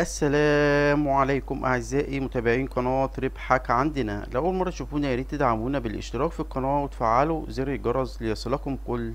السلام عليكم أعزائي متابعين قناة ربحك عندنا. لو أول مرة تشوفونا يا ريت تدعمونا بالاشتراك في القناة وتفعلوا زر الجرس ليصلكم كل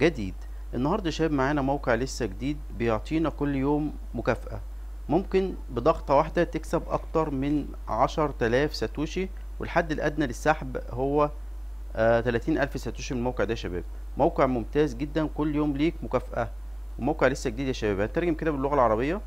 جديد. النهاردة شاب معانا موقع لسه جديد بيعطينا كل يوم مكافأة. ممكن بضغطة واحدة تكسب أكتر من عشر تلاف ساتوشي والحد الأدنى للسحب هو آه تلاتين ألف ساتوشي من الموقع ده يا شباب. موقع ممتاز جدا كل يوم ليك مكافأة. وموقع لسه جديد يا شباب. هنترجم كده باللغة العربية.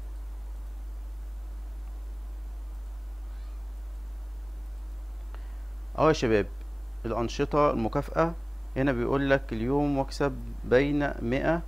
آه يا شباب الأنشطة المكافأة هنا بيقول لك اليوم واكسب بين مئة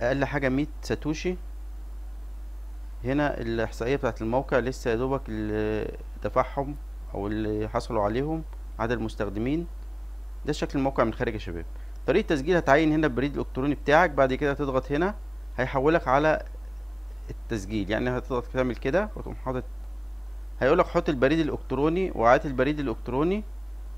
أقل حاجة مية ساتوشي. هنا الإحصائية بتاعت الموقع لسه يا دوبك دفعهم أو اللي حصلوا عليهم عدد المستخدمين. ده شكل الموقع من خارج يا شباب. طريقة التسجيل هتعين هنا البريد الإلكتروني بتاعك بعد كده تضغط هنا هيحولك على التسجيل. يعني هتضغط تعمل كده وتقوم حاطط هيقولك حط البريد الإلكتروني وإعادة البريد الإلكتروني.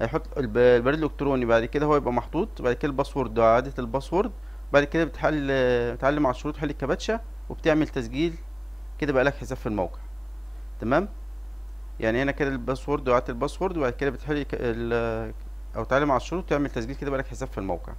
هيحط الب- البريد الإلكتروني بعد كده هو يبقى محطوط بعد كده ال password وإعادة ال password بعد كده بتحل بتعلم على الشروط تحل الكباتشة وبتعمل تسجيل كده بقى لك حساب في الموقع. تمام؟ يعني هنا كده ال password وإعادة ال password وبعد كده بتحل أو تعلم على الشروط تعمل تسجيل كده بقى لك حساب في الموقع.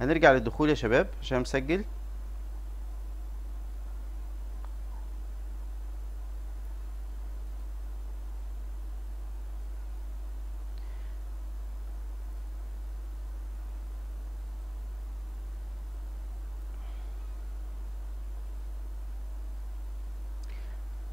هنرجع للدخول يا شباب عشان مسجل.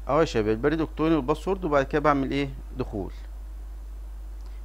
آه يا شباب البريد الإلكتروني والباسورد وبعد كده بعمل إيه؟ دخول.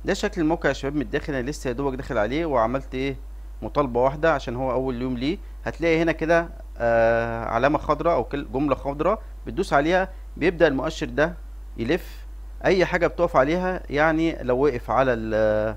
ده شكل الموقع يا شباب من الداخل أنا لسه يا دوبك داخل عليه وعملت إيه؟ مطالبة واحدة عشان هو أول يوم ليه. هتلاقي هنا كده آه علامة خضراء أو جملة خضراء بتدوس عليها بيبدأ المؤشر ده يلف. أي حاجة بتقف عليها يعني لو وقف على ال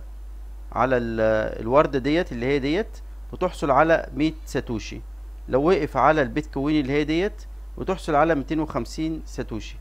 على ال الوردة ديت اللي هي ديت بتحصل على مية ساتوشي. لو وقف على البيتكوين اللي هي ديت بتحصل على ميتين وخمسين ساتوشي.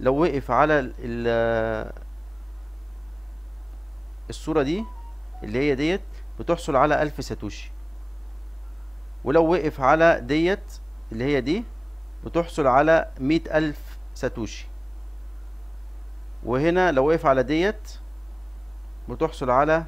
لو وقف على ال- ال- الصورة دي اللي هي ديت بتحصل على ألف ساتوشي. ولو وقف على ديت اللي هي دي بتحصل على مية ألف ساتوشي. وهنا لو وقف على ديت بتحصل على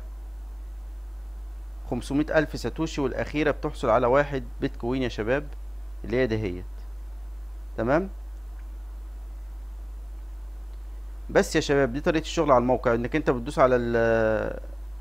خمسمية ألف ساتوشي والأخيرة بتحصل على واحد بيتكوين يا شباب اللي هي دهيت تمام؟ بس يا شباب دي طريقة الشغل على الموقع إنك أنت بتدوس على ال-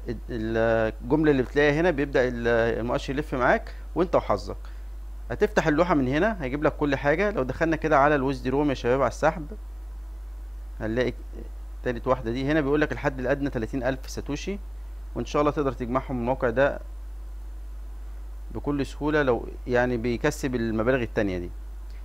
ال- الجملة اللي بتلاقيها هنا بيبدأ ال- المؤشر يلف معاك وأنت وحظك. هتفتح اللوحة من هنا هيجيب لك كل حاجة. لو دخلنا كده على ال withdraw يا شباب على السحب هنلاقي تالت واحدة دي. هنا بيقول لك الحد تلاتين ألف ساتوشي وإن شاء الله تقدر تجمعهم من الموقع ده بكل سهولة لو يعني بيكسب المبالغ التانية دي.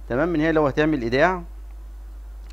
تمام؟ من هنا لو هتعمل إيداع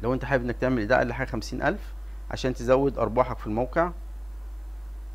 لو أنت حابب إنك تعمل إيداع أقل حاجة خمسين ألف عشان تزود أرباحك في الموقع.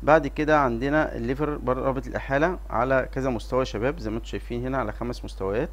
بعد كده عندنا الليفر رابط الإحالة على كذا مستوى يا شباب زي ما أنتم شايفين هنا على خمس مستويات.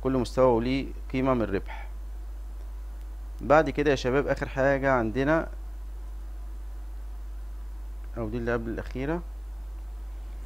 كل مستوى وليه قيمة من الربح بعد كده يا شباب آخر حاجة عندنا أو دي اللي قبل الأخيرة.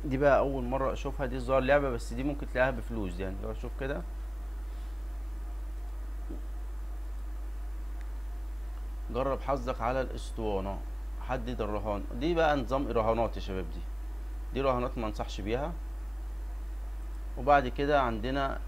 دي بقى أول مرة أشوفها دي الظاهر لعبة بس دي ممكن تلاقيها بفلوس يعني لو أشوف كده. جرب حظك على الاسطوانة. حدد الرهان. دي بقى نظام رهانات يا شباب دي. دي رهانات ما انصحش بيها. وبعد كده عندنا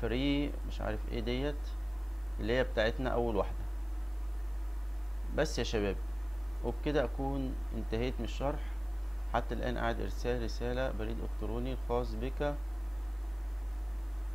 free مش عارف إيه ديت اللي هي بتاعتنا أول واحدة. بس يا شباب وبكده أكون انتهيت من الشرح. حتى الآن قاعد إرسال رسالة بريد إلكتروني الخاص بك.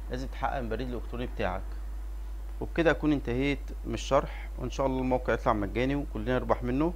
لازم تحقق البريد الالكتروني بتاعك. وبكده أكون انتهيت من الشرح وإن شاء الله الموقع يطلع مجاني وكلنا نربح منه.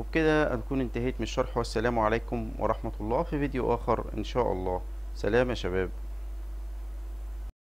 وبكده أكون انتهيت من الشرح والسلام عليكم ورحمة الله في فيديو آخر إن شاء الله. سلام يا شباب.